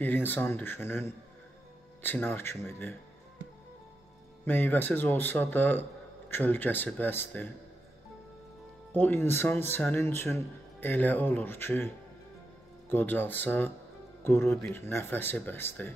Bir insan düşünün, çinar kimidir. Meyvəsiz olsa da kölgəsi bəsdir. O insan sənin üçün elə olur ki, qocalsa quru bir nəfəsi bəsdir.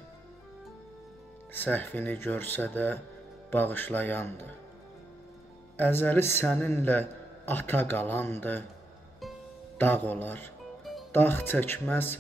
Səhvini görsə də bağışlayandır. Əzəli səninlə ata qalandır. Dağ olar, dağ çəkməz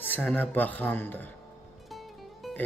sənə baxandır.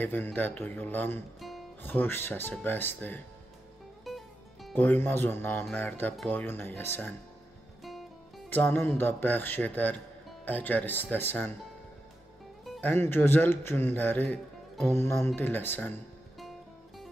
Evində duyulan xoş səsi bəsdir. Qoymaz o namərdə boyun əyəsən. Canın da bəxş edər əgər istəsən. Ən gözəl günləri ondan diləsən.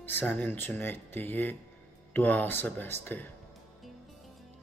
Sənin üçün etdiyi duası bəsdir.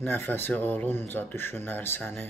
Nəfəsi olunca düşünər səni.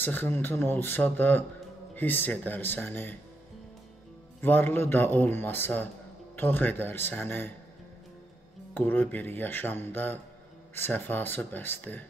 Sıxıntın olsa da hiss edər səni. Varlı da olmasa tox edər səni. Quru bir yaşamda səfası bəsdir.